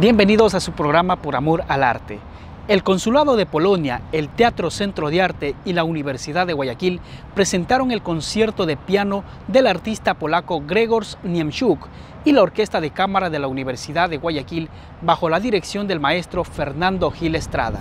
Bienvenidos a su programa Por Amor al Arte. El Consulado de Polonia, el Teatro Centro de Arte y la Universidad de Guayaquil presentaron el concierto de piano del artista polaco Gregors Niemczuk y la Orquesta de Cámara de la Universidad de Guayaquil bajo la dirección del maestro Fernando Gil Estrada.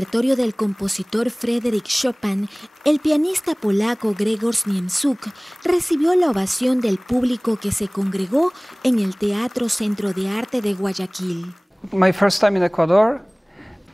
Repertorio del compositor Frédéric Chopin, el pianista polaco Gregors Niemczuk recibió la ovación del público que se congregó en el Teatro Centro de Arte de Guayaquil. My first time in Ecuador,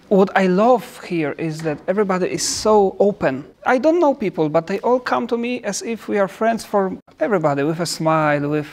what I love here is that everybody is so open. I don't know people, but they all come to me as if we are friends for everybody, with a smile, with,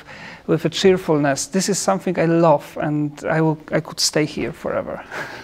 with a cheerfulness. This is something I love, and I, will, I could stay here forever.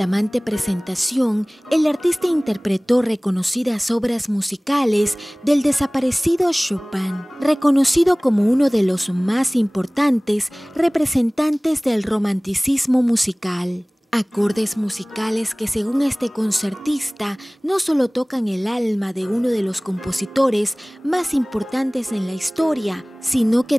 flamante presentación, el artista interpretó reconocidas obras musicales del desaparecido Chopin, reconocido como uno de los más importantes representantes del romanticismo musical. Acordes musicales que según este concertista no solo tocan el alma de uno de los compositores más importantes en la historia, sino que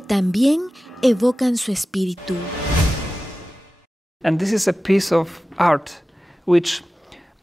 también evocan su espíritu. And this is a piece of art which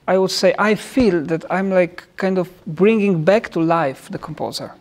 I would say I feel that I'm like kind of bringing back to life the composer.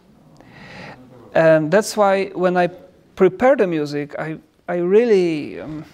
And that's why when I prepare the music, I, I really um,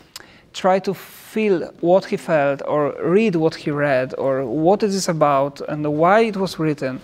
try to feel what he felt or read what he read or what it is about and why it was written.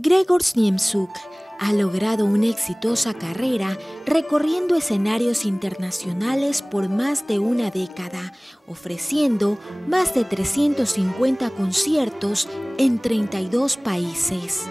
Gregor Niemczuk ha logrado una exitosa carrera recorriendo escenarios internacionales por más de una década, ofreciendo más de 350 conciertos en 32 países.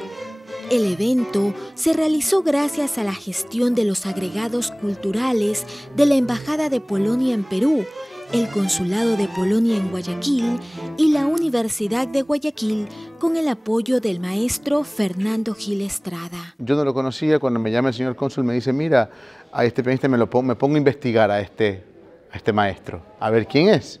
El evento se realizó gracias a la gestión de los agregados culturales de la Embajada de Polonia en Perú, el Consulado de Polonia en Guayaquil y la Universidad de Guayaquil con el apoyo del maestro Fernando Gil Estrada. Yo no lo conocía, cuando me llama el señor cónsul me dice, mira, a este pianista me, lo pongo, me pongo a investigar a este, a este maestro, a ver quién es.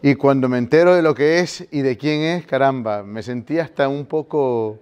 Y cuando me entero de lo que es y de quién es, caramba, me sentí hasta un poco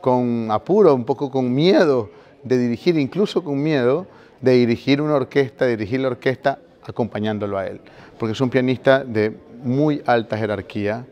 con apuro, un poco con miedo de dirigir, incluso con miedo de dirigir una orquesta, dirigir la orquesta acompañándolo a él, porque es un pianista de muy alta jerarquía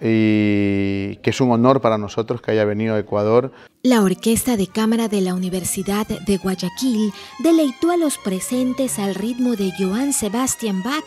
y que es un honor para nosotros que haya venido a Ecuador. La Orquesta de Cámara de la Universidad de Guayaquil deleitó a los presentes al ritmo de Johann Sebastian Bach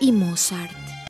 y Mozart.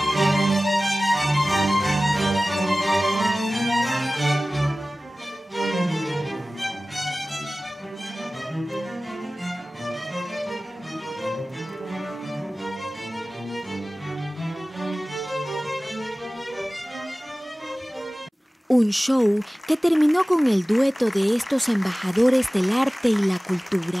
Un show que terminó con el dueto de estos embajadores del arte y la cultura.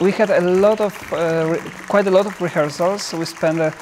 We had a lot of, uh, quite a lot of rehearsals. We spent a,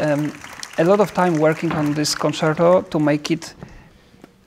um, a lot of time working on this concerto to make it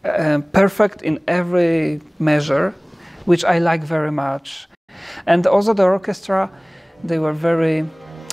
uh, perfect in every measure, which I like very much. And also the orchestra, they were very,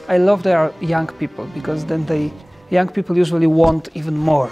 I love their young people because then they, young people usually want even more.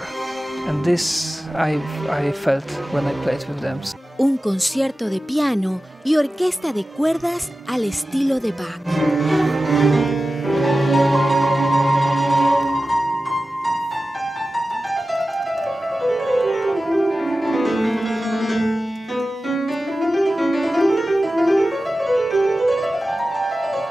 And this I, I felt when I played with them. Un concierto de piano y orquesta de cuerdas al estilo de Bach.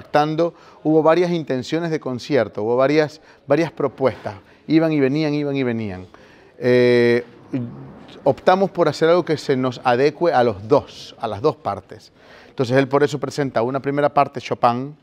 Fuimos pactando, hubo varias intenciones de concierto, hubo varias, varias propuestas, iban y venían, iban y venían. Eh, optamos por hacer algo que se nos adecue a los dos, a las dos partes. Entonces él por eso presenta una primera parte Chopin,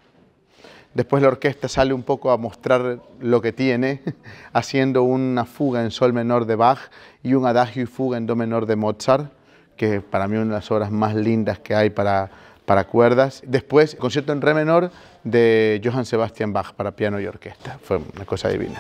después la orquesta sale un poco a mostrar lo que tiene, haciendo una fuga en sol menor de Bach y un adagio y fuga en do menor de Mozart, que para mí es una de las obras más lindas que hay para, para cuerdas. Después, concierto en re menor de Johann Sebastian Bach para piano y orquesta. Fue una cosa divina.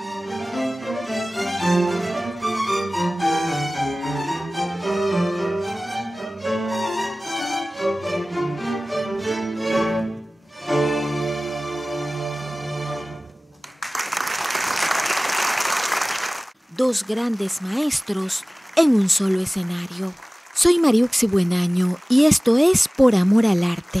Dos grandes maestros en un solo escenario. Soy Mariuxi Buenaño y esto es Por Amor al Arte.